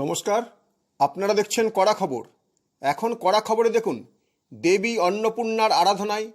নমস্কার, আপনারা দেখছেন কড়া খবর। এখন কড়া খবরে দেখুন, দেবী অন্নপূর্ণার আরাধনায়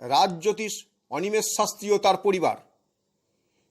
রাজজ্যোতিষ অনিমেষ শাস্ত্রী ও তার পরিবার।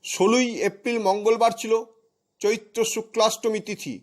ষোলোই এপ্রিল মঙ্গলবার ছিল চৈত্র শুক্লাষ্টমী তিথি,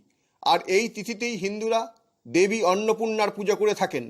আর এই তিথিতেই হিন্দুরা দেবী অন্নপূর্ণার পূজা করে থাকেন।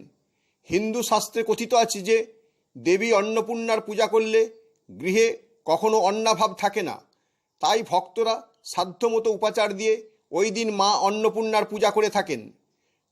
হিন্দু শাস্ত্রে কথিত আছে যে, দেবী অন্নপূর্ণার পূজা করলে গৃহে কখনো অন্নাভাব থাকে না। তাই ভক্তরা সাধ্যমতো উপাচার দিয়ে ওই দিন মা অন্নপূর্ণার পূজা করে থাকেন।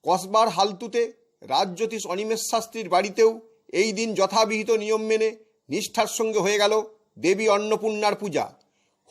কসবার হালতুতে রাজজ্যোতিষ অনিমেষ শাস্ত্রীর বাড়িতেও এই দিন যথাবিহিত নিয়ম মেনে নিষ্ঠার সঙ্গে হয়ে গেল দেবী অন্নপূর্ণার পূজা।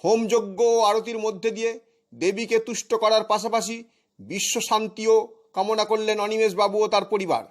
হোমযজ্ঞ ও আরতির মধ্যে দিয়ে দেবীকে তুষ্ট করার পাশাপাশি বিশ্ব শান্তিও কামনা করলেন অনিমেষ বাবু ও তার পরিবার।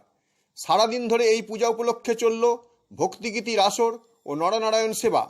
সারাদিন ধরে এই পূজা উপলক্ষে চলল ভক্তিগীতির আসর ও নরনারায়ণ সেবা।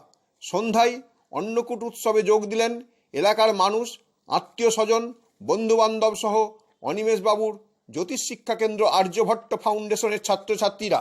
সন্ধ্যায় অন্নকূট উৎসবে যোগ দিলেন এলাকার মানুষ আত্মীয় স্বজন বন্ধুবান্ধব সহ অনিমেষ বাবুর জ্যোতিষ শিক্ষা কেন্দ্র আর্যভট্ট ফাউন্ডেশনের ছাত্রছাত্রীরা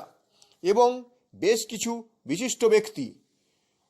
এবং বেশ কিছু বিশিষ্ট ব্যক্তি।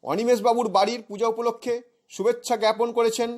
অনিমেষবাবুর বাড়ির পূজা উপলক্ষে শুভেচ্ছা জ্ঞাপন করেছেন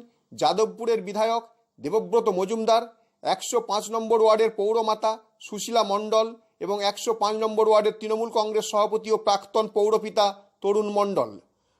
যাদবপুরের বিধায়ক দেবব্রত মজুমদার, একশো পাঁচ নম্বর ওয়ার্ডের পৌরমাতা সুশীলা মণ্ডল এবং একশো পাঁচ নম্বর ওয়ার্ডের তৃণমূল কংগ্রেস সভাপতি ও প্রাক্তন পৌরপিতা তরুণ মণ্ডল।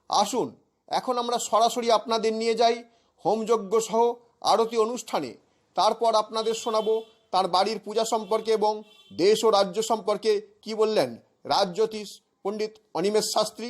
আসুন, এখন আমরা সরাসরি আপনাদের নিয়ে যাই হোমযজ্ঞ সহ আরতি অনুষ্ঠানে। তারপর আপনাদের শোনাব তার বাড়ির পূজা সম্পর্কে এবং দেশ ও রাজ্য সম্পর্কে। কি বললেন? রাজজ্যোতিষ পণ্ডিত অনিমেষ শাস্ত্রী।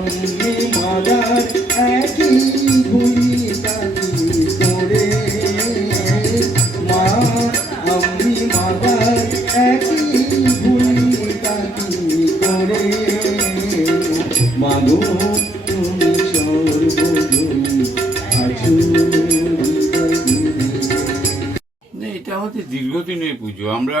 হচ্ছে দীর্ঘদিনের পুজো। আমরা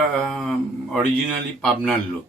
অরিজিনালি পাবনার লোক।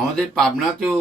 আমাদের পাবনাতেও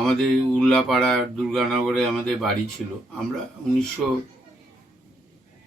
আমাদের উল্লাপাড়ার দুর্গানগরে আমাদের বাড়ি ছিল। আমরা উনিশশো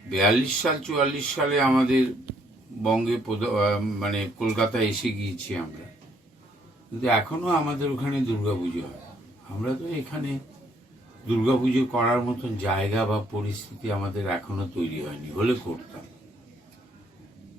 বিয়াল্লিশ সাল, চুয়াল্লিশ সালে আমাদের বঙ্গে মানে কলকাতায় এসে গিয়েছি আমরা। কিন্তু এখনও আমাদের ওখানে দুর্গাপুজো হয়। আমরা তো এখানে দুর্গাপুজো করার মতন জায়গা বা পরিস্থিতি আমাদের এখনও তৈরি হয়নি, হলে করতাম।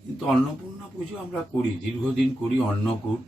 কিন্তু অন্নপূর্ণা পুজো আমরা করি, দীর্ঘদিন করি অন্নকূট,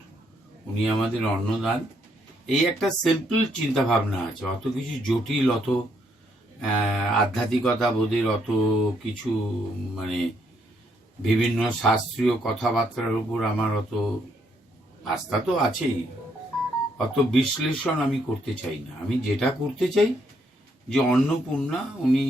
উনি আমাদের অন্নদান। এই একটা সিম্পল চিন্তা ভাবনা আছে, অত কিছু জটিল, অত আধ্যাত্মিকতা বোধের অত কিছু মানে বিভিন্ন শাস্ত্রীয় কথাবার্তার উপর আমার অত আস্থা তো আছেই। অত বিশ্লেষণ আমি করতে চাই না। আমি যেটা করতে চাই যে অন্নপূর্ণা উনি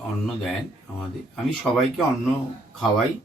অন্ন দেন আমাদের। আমি সবাইকে অন্ন খাওয়াই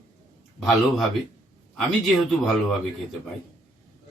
ভালোভাবে। আমি যেহেতু ভালোভাবে খেতে পাই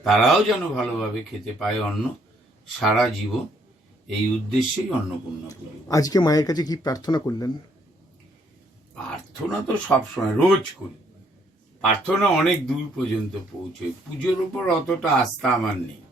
তারাও যেন ভালোভাবে খেতে পায় অন্ন সারা জীবন এই উদ্দেশ্যেই অন্নপূর্ণা পুজো। আজকে মায়ের কাছে কি প্রার্থনা করলেন? প্রার্থনা তো সবসময় রোজ করি। প্রার্থনা অনেক দূর পর্যন্ত পৌঁছয়। পুজোর উপর অতটা আস্থা আমার নেই।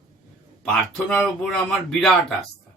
প্রার্থনার উপর আমার বিরাট আস্থা।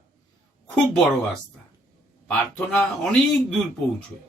খুব বড় আস্থা। প্রার্থনা অনেক দূর পৌঁছয়।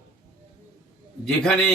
যেখানে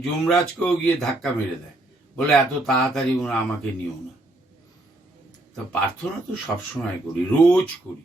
যমরাজকেও গিয়ে ধাক্কা মেরে দেয়। বলে এত তাড়াতাড়ি ওরা আমাকে নিও না। তো প্রার্থনা তো সবসময় করি রোজ করি।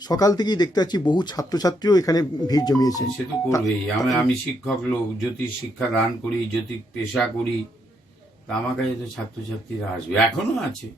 সকাল থেকেই দেখতে পাচ্ছি বহু ছাত্রছাত্রীও এখানে ভিড় জমিয়েছে। সে তো করবেই। আমি আমি শিক্ষক লোক জ্যোতিষ শিক্ষা দান করি জ্যোতিষ পেশা করি। তা আমার কাছে তো ছাত্রছাত্রীরা আসবে। এখনও আছে।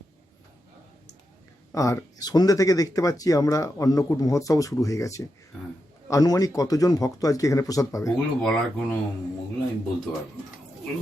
আর সন্ধ্যে থেকে দেখতে পাচ্ছি আমরা অন্নকূট মহোৎসব শুরু হয়ে গেছে। হ্যাঁ। আনুমানিক কতজন ভক্ত আজকে এখানে প্রসাদ পাবে? ওগুলো বলার কোনো ওগুলো আমি বলতে পারব না।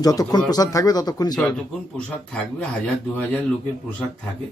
যতক্ষণ প্রসাদ থাকবে ততক্ষণই যতক্ষণ প্রসাদ থাকবে হাজার দু হাজার লোকের প্রসাদ থাকে।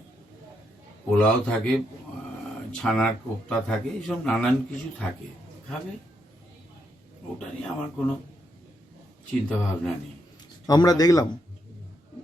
পোলাও থাকে ছানার কোপ্তা থাকে এইসব নানান কিছু থাকে। খাবে? ওটা নিয়ে আমার কোনো চিন্তা ভাবনা নেই। আমরা দেখলাম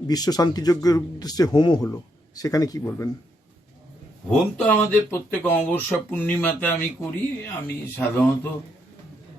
বিশ্ব শান্তি যজ্ঞের উদ্দেশ্যে হোমও হলো। সেখানে কি বলবেন? হোম তো আমাদের প্রত্যেক অমাবস্যা পূর্ণিমাতে আমি করি, আমি সাধারণত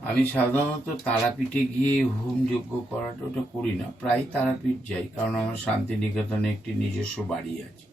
আমি সাধারণত তারাপীঠে গিয়ে হোম যজ্ঞ করাটা ওটা করি না, প্রায় তারাপীঠ যাই, কারণ আমার শান্তিনিকেতনে একটি নিজস্ব বাড়ি আছে।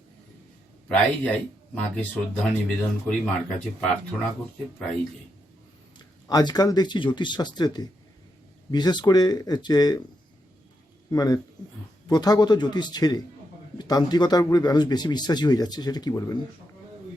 প্রায় যাই, মাকে শ্রদ্ধা নিবেদন করি, মার কাছে প্রার্থনা করতে প্রায় যাই। আজকাল দেখছি জ্যোতিষশাস্ত্রেতে, বিশেষ করে যে মানে প্রথাগত জ্যোতিষ ছেড়ে, তান্ত্রিকতার উপরে মানুষ বেশি বিশ্বাসী হয়ে যাচ্ছে, সেটা কি বলবেন?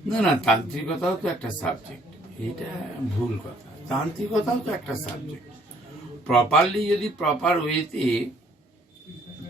না না, তান্ত্রিকতাও তো একটা সাবজেক্ট এটা ভুল কথা। তান্ত্রিকতাও তো একটা সাবজেক্ট প্রপারলি যদি প্রপার ওয়েতে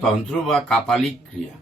তন্ত্র বা কাপালিক ক্রিয়া,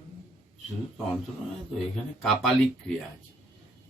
শুধু তন্ত্র নয় তো, এখানে কাপালিক ক্রিয়া আছে।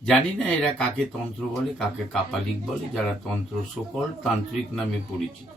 জানি না এরা কাকে তন্ত্র বলে, কাকে কাপালিক বলে, যারা তন্ত্র সকল তান্ত্রিক নামে পরিচিত।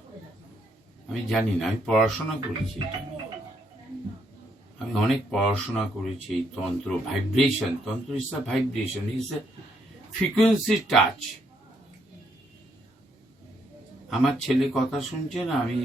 আমি জানি না, আমি পড়াশোনা করেছি এটা। আমি অনেক পড়াশোনা করেছি এই তন্ত্র ভাইব্রেশন তন্ত্র is a vibration is a frequency touch আমার ছেলে কথা শুনছে না, আমি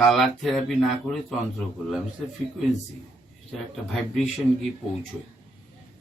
কালার থেরাপি না করে তন্ত্র করলাম ইটস ফ্রিকুয়েন্সি এটা একটা ভাইব্রেশন গিয়ে পৌঁছয়।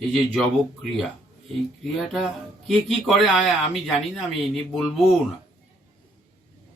এই যে জবক্রিয়া, এই ক্রিয়াটা কে কি করে, আমি জানি না, আমি এই নিয়ে বলব না।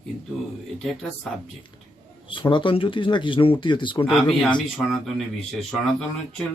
কিন্তু এটা একটা সাবজেক্ট সনাতন জ্যোতিষ না কৃষ্ণমূর্তি জ্যোতিষ? কোনটা আমি আমি সনাতনে বিশ্বাস সনাতন হচ্ছে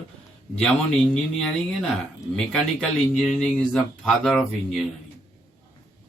যেমন ইঞ্জিনিয়ারিং এ না mechanical engineering is the father of engineering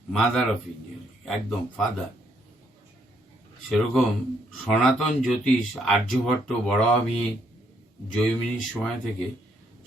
mother of engineering একদম ফাদার সেরকম সনাতন জ্যোতিষ আর্যভট্ট বড় আমি জৈমিনীর সময় থেকে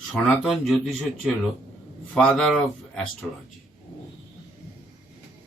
সনাতন জ্যোতিষ হচ্ছে হলো ফাদার অফ অ্যাস্ট্রোলজি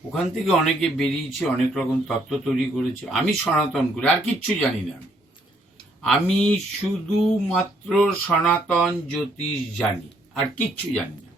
ওখান থেকে অনেকে বেরিয়েছে অনেক রকম তত্ত্ব তৈরি করেছে। আমি সনাতন করি আর কিচ্ছু জানি না আমি। শুধুমাত্র সনাতন জ্যোতিষ জানি আর কিচ্ছু জানি না।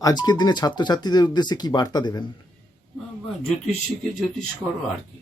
আজকের দিনে ছাত্রছাত্রীদের উদ্দেশ্যে কি বার্তা দেবেন? জ্যোতিষ শিখে জ্যোতিষ করো আর কি।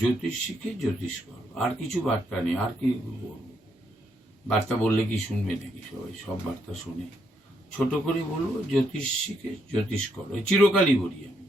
জ্যোতিষ শিখে জ্যোতিষ করো আর কিছু বার্তা নেই আর কি বলব? বার্তা বললে কি শুনবে নাকি সবাই? সব বার্তা শুনে। ছোট করে বলব জ্যোতিষ শিখে জ্যোতিষ করো। চিরকালই বলি আমি।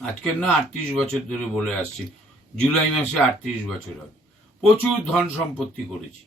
আজকের না আটত্রিশ বছর ধরে বলে আসছি। জুলাই মাসে আটত্রিশ বছর হবে। প্রচুর ধন সম্পত্তি করেছি।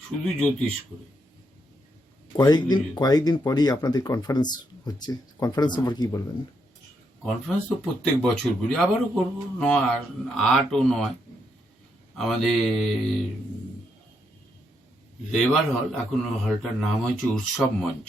শুধু জ্যোতিষ করে। কয়েকদিন কয়েকদিন পরেই আপনাদের কনফারেন্স হচ্ছে। কনফারেন্স সম্পর্কে কি বলবেন? কনফারেন্স তো প্রত্যেক বছর করি। আবারও করব। নয় আট ও নয়। আমাদের লেবার হল, এখন হলটার নাম হয়েছে উৎসব মঞ্চ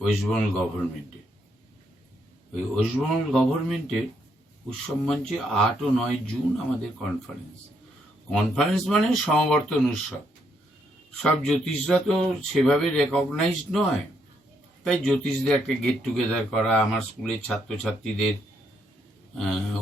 ওয়েস্টবেঙ্গল গভর্নমেন্টের। ওই ওয়েস্টবেঙ্গল গভর্নমেন্টের উৎসব মঞ্চে আট ও নয় জুন আমাদের কনফারেন্স কনফারেন্স মানে সমাবর্তন উৎসব। সব জ্যোতিষরা তো সেভাবে রেকগনাইজড নয়। তাই জ্যোতিষদের একটা গেট টুগেদার করা, আমার স্কুলের ছাত্রছাত্রীদের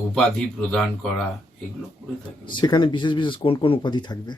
উপাধি প্রদান করা, এগুলো করে থাকে। সেখানে বিশেষ বিশেষ কোন কোন উপাধি থাকবে?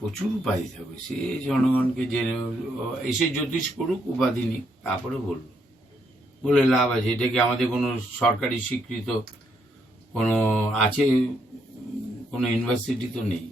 প্রচুর উপাধি থাকবে সে জনগণকে জেনে এসে জ্যোতিষ করুক, উপাধি নিক, তারপরে বলব বলে লাভ আছে। এটা কি আমাদের কোনো সরকারি স্বীকৃত কোনো আছে? কোনো ইউনিভার্সিটি তো নেই।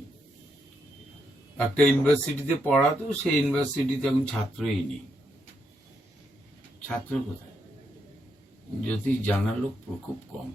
একটা ইউনিভার্সিটিতে পড়াতো সেই ইউনিভার্সিটিতে এখন ছাত্রই নেই। ছাত্র কোথায়? জ্যোতিষ জানার লোক খুব কম।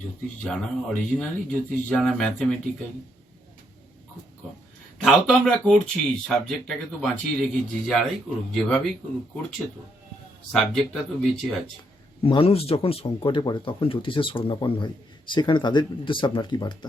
জ্যোতিষ জানা অরিজিনালি জ্যোতিষ জানা ম্যাথমেটিক্যালি তাও তো আমরা করছি সাবজেক্টটাকে তো বাঁচিয়ে রেখেছি যারাই করুক যেভাবেই করুক করছে তো। সাবজেক্টটা তো বেঁচে আছে। মানুষ যখন সংকটে পড়ে তখন জ্যোতিষের শরণাপন্ন হয়। সেখানে তাদের উদ্দেশ্যে আপনার কি বার্তা?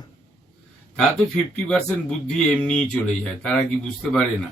তারা তো ফিফটি পার্সেন্ট বুদ্ধি এমনিই চলে যায় তারা কি বুঝতে পারে না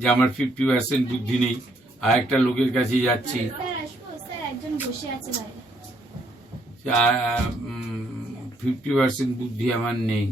যে আমার ফিফটি পার্সেন্ট বুদ্ধি নেই আর একটা লোকের কাছে যাচ্ছি। স্যার আসব স্যার একজন বসে আছে বাইরে। ফিফটি পার্সেন্ট বুদ্ধি আমার নেই।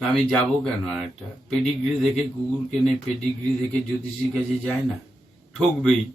আমি যাব কেন আর একটা? পেডিগ্রি দেখে কুকুর কেনে পেডিগ্রি দেখে জ্যোতিষীর কাছে যায় না? ঠকবেই।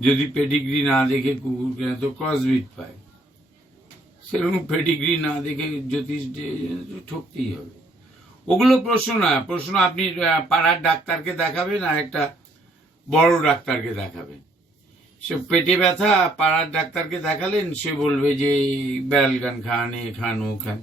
যদি পেডিগ্রি না দেখে কুকুর কেনে, তো ক্রসবিট পায়। সেরকম পেডিগ্রি না দেখে জ্যোতিষ ঠকতেই হবে। ওগুলো প্রশ্ন না, প্রশ্ন আপনি পাড়ার ডাক্তারকে দেখাবেন আর একটা বড় ডাক্তারকে দেখাবেন। সে পেটে ব্যথা, পাড়ার ডাক্তারকে দেখালেন, সে বলবে যে বেড়াল গান খান, এ খান, ও খান।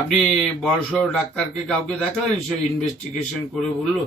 আপনি বড়সড় ডাক্তারকে কাউকে দেখালেন? সে ইনভেস্টিগেশন করে বলল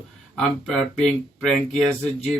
প্র্যাঙ্কিয়াসের যে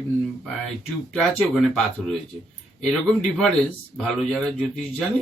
টিউবটা আছে, ওখানে পাথর রয়েছে। এরকম ডিফারেন্স ভালো যারা জ্যোতিষ জানে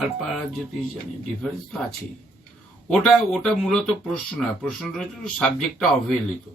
আর পাড়ার জ্যোতিষ জানে ডিফারেন্স তো আছেই। ওটা ওটা মূলত প্রশ্ন না, প্রশ্নটা হচ্ছে সাবজেক্টটা অবহেলিত।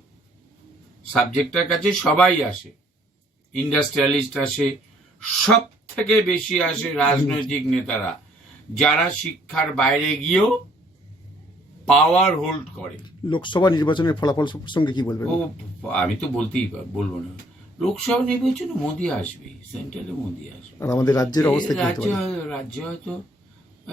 সাবজেক্টটার কাছে সবাই আসে ইন্ডাস্ট্রিয়ালিস্ট আসে সব থেকে বেশি আসে রাজনৈতিক নেতারা, যারা শিক্ষার বাইরে গিয়েও পাওয়ার হোল্ড করে। লোকসভা নির্বাচনের ফলাফল প্রসঙ্গে কি বলবেন? ও আমি তো বলতেই বলব না। লোকসভা নির্বাচনে মোদি আসবে সেন্ট্রালে মোদি আসবে। আর আমাদের রাজ্যের অবস্থা কি রাজ্যে হয়- হয়তো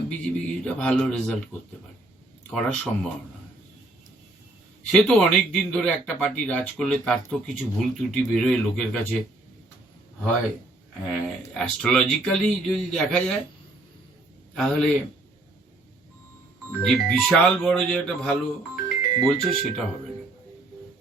বিজেপিটা ভালো রেজাল্ট করতে পারে। করার সম্ভাবনা সে তো অনেক দিন ধরে একটা পার্টি রাজ করলে তার তো কিছু ভুল ত্রুটি বেরোয় লোকের কাছে। হয় অ্যাস্ট্রোলজিক্যালি যদি দেখা যায় তাহলে যে বিশাল বড় যে একটা ভালো বলছে সেটা হবে না।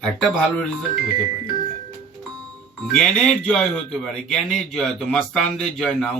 একটা ভালো রেজাল্ট হতে পারে। জ্ঞানের জয় হতে পারে জ্ঞানের জয় তো মস্তানদের জয় নাও।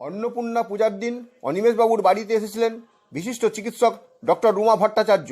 অন্নপূর্ণা পূজার দিন অনিমেষবাবুর বাড়িতে এসেছিলেন বিশিষ্ট চিকিৎসক ডক্টর রুমা ভট্টাচার্য।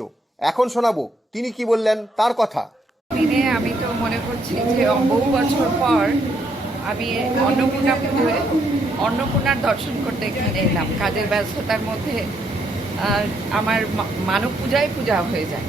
এখন শোনাবো তিনি কি বললেন তার কথা। দিনে আমি তো মনে করছি যে বহু বছর পর আমি অন্নপূর্ণা পুজোয় অন্নপূর্ণার দর্শন করতে এখানে এলাম। কাজের ব্যস্ততার মধ্যে আমার মানব পূজায় পূজা হয়ে যায়।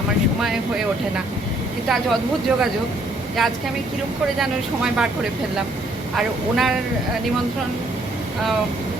আমার সময় হয়ে ওঠে না। কিন্তু আজ অদ্ভুত যোগাযোগ। যে আজকে আমি কীরকম করে যেন সময় বার করে ফেললাম। আর ওনার নিমন্ত্রণ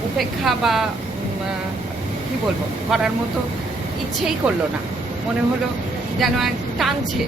উপেক্ষা বা কি বলব করার মতো ইচ্ছেই করল না। মনে হলো যেন এক টানছে।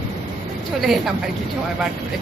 চলে এলাম আর কি সময় বার করে।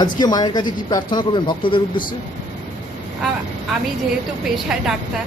আজকে মায়ের কাছে কি প্রার্থনা করবেন ভক্তদের উদ্দেশ্যে? আমি যেহেতু পেশায় ডাক্তার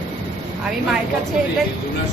আমি মায়ের কাছে এটা না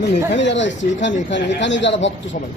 না, এখানে যারা এসছে এখানে এখানে এখানে যারা ভক্ত সবাই।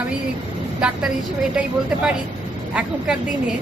আমি ডাক্তার হিসেবে এটাই বলতে পারি এখনকার দিনে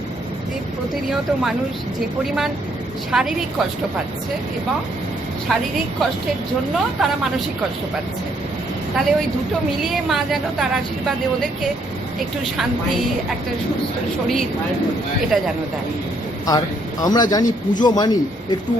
যে প্রতিনিয়ত মানুষ যে পরিমাণ শারীরিক কষ্ট পাচ্ছে এবং শারীরিক কষ্টের জন্য তারা মানসিক কষ্ট পাচ্ছে। তাহলে ওই দুটো মিলিয়ে মা যেন তার আশীর্বাদে ওদেরকে একটু শান্তি একটা সুস্থ শরীর এটা যেন দেয়। আর আমরা জানি পুজো মানি একটু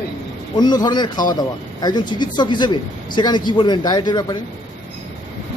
অন্য ধরনের খাওয়া দাওয়া। একজন চিকিৎসক হিসেবে সেখানে কি বলবেন ডায়েটের ব্যাপারে?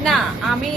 না, আমি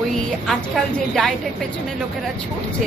ওই আজকাল যে ডায়েটের পেছনে লোকেরা ছুটছে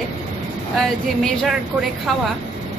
যে মেজার করে খাওয়া,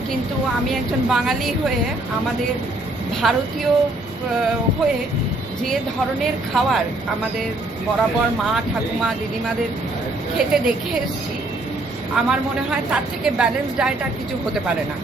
কিন্তু আমি একজন বাঙালি হয়ে আমাদের ভারতীয় হয়ে যে ধরনের খাবার আমাদের বরাবর মা, ঠাকুমা, দিদিমাদের খেতে দেখে এসেছি, আমার মনে হয় তার থেকে ব্যালেন্স ডায়েট আর কিছু হতে পারে না।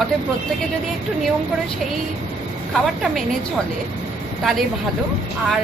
অতএব প্রত্যেকে যদি একটু নিয়ম করে সেই খাবারটা মেনে চলে, তাহলে ভালো। আর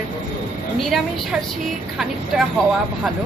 নিরামিষাশী খানিকটা হওয়া ভালো।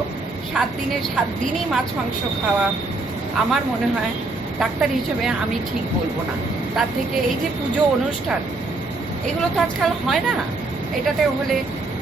সাত দিনে সাত দিনই মাছ, মাংস খাওয়া আমার মনে হয় ডাক্তার হিসেবে আমি ঠিক বলব না। তার থেকে এই যে পুজো অনুষ্ঠান, এগুলো তো আজকাল হয় না। এটাতে হলে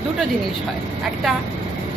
দুটো জিনিস হয়। একটা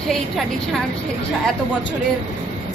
সেই ট্র্যাডিশন সেই এত বছরের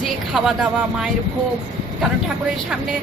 যে খাওয়া দাওয়া, মায়ের ভোগ, কারণ ঠাকুরের সামনে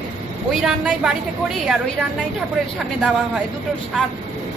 ওই রান্নাই বাড়িতে করি আর ওই রান্নাই ঠাকুরের সামনে দেওয়া হয়। দুটোর স্বাদ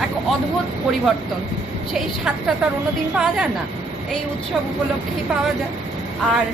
এক অদ্ভুত পরিবর্তন। সেই স্বাদটা তো আর অন্যদিন পাওয়া যায় না। এই উৎসব উপলক্ষেই পাওয়া যায়। আর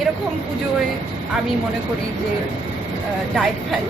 এরকম পুজোয় আমি মনে করি যে ডায়েট ফ্যাট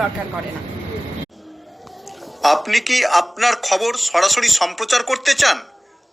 দরকার করে না। আপনি কি আপনার খবর সরাসরি সম্প্রচার করতে চান?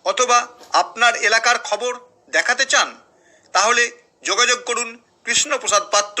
অথবা আপনার এলাকার খবর দেখাতে চান? তাহলে যোগাযোগ করুন Krishnaprasad Patra